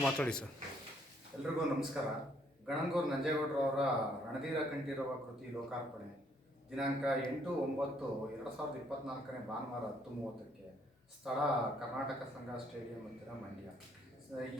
ಮಾತಾಡಿ ಸರ್. ಎಲ್ರಿಗೂ ನಮಸ್ಕಾರ. ಗಣಂಗೂರು ನಂಜೇಗೌಡರವರ ರಣಧೀರ ಕಂಠೀರವ ಕೃತಿ ಲೋಕಾರ್ಪಣೆ. ದಿನಾಂಕ ಎಂಟು ಒಂಬತ್ತು ಎರಡು ಸಾವಿರದ ಇಪ್ಪತ್ನಾಲ್ಕನೇ ಭಾನುವಾರ ಹತ್ತು ಮೂವತ್ತಕ್ಕೆ ಸ್ಥಳ ಕರ್ನಾಟಕ ಸಂಘ ಸ್ಟೇಡಿಯಂ ಹತ್ತಿರ ಮಂಡ್ಯ.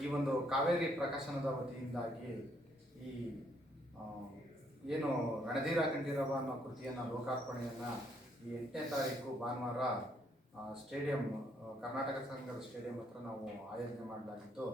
ಈ ಒಂದು ಕಾವೇರಿ ಪ್ರಕಾಶನದ ವತಿಯಿಂದಾಗಿ ಈ ಏನು ರಣಧೀರ ಕಂಠೀರವ ಅನ್ನೋ ಕೃತಿಯನ್ನು, ಲೋಕಾರ್ಪಣೆಯನ್ನು ಈ ಎಂಟನೇ ತಾರೀಕು ಭಾನುವಾರ ಸ್ಟೇಡಿಯಂ ಕರ್ನಾಟಕ ಸಂಘದ ಸ್ಟೇಡಿಯಂ ಹತ್ರ ನಾವು ಆಯೋಜನೆ ಮಾಡಲಾಗಿತ್ತು.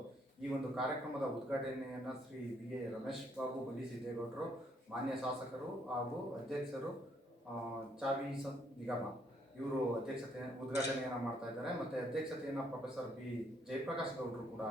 ಈ ಒಂದು ಕಾರ್ಯಕ್ರಮದ ಉದ್ಘಾಟನೆಯನ್ನು ಶ್ರೀ ಬಿ ಎ ರಮೇಶ್ ಬಾಬು ಬಲಿಸಿದ್ದೇಗೌಡರು ಮಾನ್ಯ ಶಾಸಕರು ಹಾಗೂ ಅಧ್ಯಕ್ಷರು ಚಾವಿ ನಿಗಮ. ಇವರು ಅಧ್ಯಕ್ಷತೆ ಉದ್ಘಾಟನೆಯನ್ನು ಮಾಡ್ತಾ ಇದ್ದಾರೆ. ಮತ್ತು ಅಧ್ಯಕ್ಷತೆಯನ್ನು ಪ್ರೊಫೆಸರ್ ಬಿ ಜಯಪ್ರಕಾಶ್ ಗೌಡರು ಕೂಡ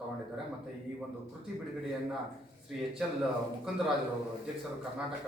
ತಗೊಂಡಿದ್ದಾರೆ. ಮತ್ತು ಈ ಒಂದು ಕೃತಿ ಬಿಡುಗಡೆಯನ್ನು ಶ್ರೀ ಎಚ್ ಎಲ್ ಮುಕುಂದರಾಜರವರು ಅಧ್ಯಕ್ಷರು ಕರ್ನಾಟಕ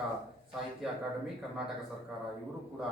ಸಾಹಿತ್ಯ ಅಕಾಡೆಮಿ, ಕರ್ನಾಟಕ ಸರ್ಕಾರ ಇವರು ಕೂಡ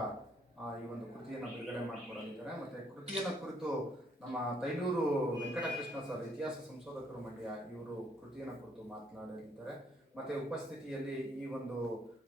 ಈ ಒಂದು ಕೃತಿಯನ್ನು ಬಿಡುಗಡೆ ಮಾಡಿಕೊಡಲಿದ್ದಾರೆ. ಮತ್ತು ಕೃತಿಯನ್ನು ಕುರಿತು ನಮ್ಮ ತೈನೂರು ವೆಂಕಟಕೃಷ್ಣ ಸರ್, ಇತಿಹಾಸ ಸಂಶೋಧಕರು ಮಂಡ್ಯ ಇವರು ಕೃತಿಯನ್ನು ಕುರಿತು ಮಾತನಾಡಲಿದ್ದಾರೆ. ಮತ್ತು ಉಪಸ್ಥಿತಿಯಲ್ಲಿ ಈ ಒಂದು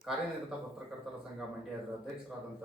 ಕಾರ್ಯನಿರತ ಪತ್ರಕರ್ತರ ಸಂಘ ಮಂಡ್ಯದ ಅಧ್ಯಕ್ಷರಾದಂಥ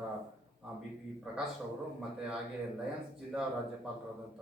ಬಿ ಪಿ ಪ್ರಕಾಶ್ ಅವರು ಮತ್ತು ಹಾಗೆ ಲಯನ್ಸ್ ಜಿಲ್ಲಾ ರಾಜ್ಯಪಾಲರಾದಂಥ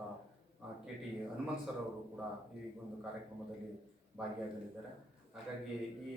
ಕೆ ಟಿ ಹನುಮಂತ್ ಸರ್ ಅವರು ಕೂಡ ಈ ಒಂದು ಕಾರ್ಯಕ್ರಮದಲ್ಲಿ ಭಾಗಿಯಾಗಲಿದ್ದಾರೆ. ಹಾಗಾಗಿ ಈ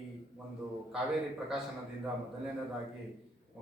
ಒಂದು ಕಾವೇರಿ ಪ್ರಕಾಶನದಿಂದ ಮೊದಲನೇದಾಗಿ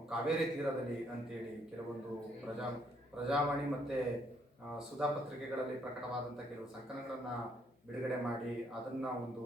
ಕಾವೇರಿ ತೀರದಲ್ಲಿ ಅಂತೇಳಿ ಕೆಲವೊಂದು ಪ್ರಜಾ ಪ್ರಜಾವಾಣಿ ಮತ್ತು ಸುಧಾ ಪತ್ರಿಕೆಗಳಲ್ಲಿ ಪ್ರಕಟವಾದಂಥ ಕೆಲವು ಸಂಕಲನಗಳನ್ನು ಬಿಡುಗಡೆ ಮಾಡಿ ಅದನ್ನು ಒಂದು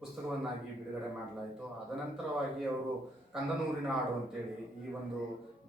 ಪುಸ್ತಕವನ್ನಾಗಿ ಬಿಡುಗಡೆ ಮಾಡಲಾಯಿತು. ಅದನಂತರವಾಗಿ ಅವರು ಕಂದನೂರಿನ ಹಾಡು ಅಂತೇಳಿ ಈ ಒಂದು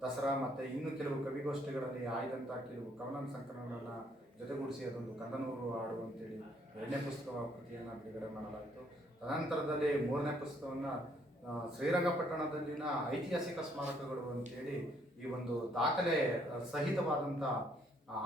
ದಸರಾ ಮತ್ತು ಇನ್ನು ಕೆಲವು ಕವಿಗೋಷ್ಠಿಗಳಲ್ಲಿ ಆಯ್ದಂಥ ಕೆಲವು ಕವನ ಸಂಕಲನಗಳನ್ನು ಜೊತೆಗೂಡಿಸಿ ಅದೊಂದು ಕಂದನೂರು ಹಾಡು ಅಂತೇಳಿ ಎರಡನೇ ಪುಸ್ತಕ ಕೃತಿಯನ್ನು ಬಿಡುಗಡೆ ಮಾಡಲಾಯಿತು. ತದನಂತರದಲ್ಲಿ ಮೂರನೇ ಪುಸ್ತಕವನ್ನು ಶ್ರೀರಂಗಪಟ್ಟಣದಲ್ಲಿನ ಐತಿಹಾಸಿಕ ಸ್ಮಾರಕಗಳು ಅಂತೇಳಿ ಈ ಒಂದು ದಾಖಲೆ ಸಹಿತವಾದಂಥ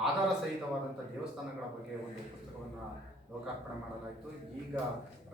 ಆಧಾರ ಸಹಿತವಾದಂಥ ದೇವಸ್ಥಾನಗಳ ಬಗ್ಗೆ ಒಂದು ಪುಸ್ತಕವನ್ನು ಲೋಕಾರ್ಪಣೆ ಮಾಡಲಾಯಿತು. ಈಗ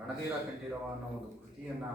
ರಣಧೀರ ಕಂಠೀರವ ಅನ್ನೋ ಒಂದು ಕೃತಿಯನ್ನು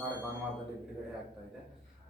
ನಾಳೆ ಭಾನುವಾರದಲ್ಲಿ ಬಿಡುಗಡೆ ಆಗ್ತಾ ಇದೆ.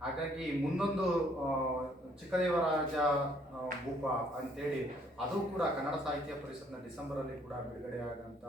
ಹಾಗಾಗಿ ಮುಂದೊಂದು ಚಿಕ್ಕದೇವರಾಜ ಭೂಪ ಅಂತೇಳಿ ಅದು ಕೂಡ ಕನ್ನಡ ಸಾಹಿತ್ಯ ಪರಿಷತ್ನ ಡಿಸೆಂಬರಲ್ಲಿ ಕೂಡ ಬಿಡುಗಡೆ ಆಗೋಂಥ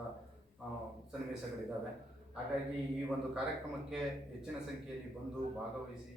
ಸನ್ನಿವೇಶಗಳಿದ್ದಾವೆ ಹಾಗಾಗಿ ಈ ಒಂದು ಕಾರ್ಯಕ್ರಮಕ್ಕೆ ಹೆಚ್ಚಿನ ಸಂಖ್ಯೆಯಲ್ಲಿ ಬಂದು ಭಾಗವಹಿಸಿ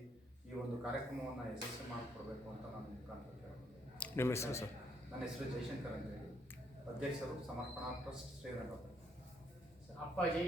ಈ ಒಂದು ಕಾರ್ಯಕ್ರಮವನ್ನು ಯಶಸ್ವಿ ಮಾಡಿಕೊಡ್ಬೇಕು ಅಂತ ನಾನು ಮುಖಾಂತರ. ನಿಮ್ಮ ಹೆಸರು ಸರ್? ನನ್ನ ಹೆಸರು ಜಯಶಂಕರ್ ಅಂತ ಅಧ್ಯಕ್ಷರು ಸಮರ್ಪಣಾ ಟ್ರಸ್ಟ್ ಶ್ರೀರಂಗಪಟ್ಟಣ ಅಪ್ಪಾಜಿ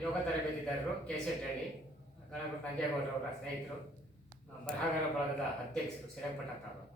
ಯೋಗ ತರಬೇತಿದಾರರು ಕೆ ಶೆಟ್ ಹೇಳಿ ಗಣಪತಿ ನಂಜೇಗೌಡರವರ ಸ್ನೇಹಿತರು ಬರಹಗಾರ ಬಳಗದ ಅಧ್ಯಕ್ಷರು ಶ್ರೀರಂಗಪಟ್ಟಣ ತಾಲೂಕು.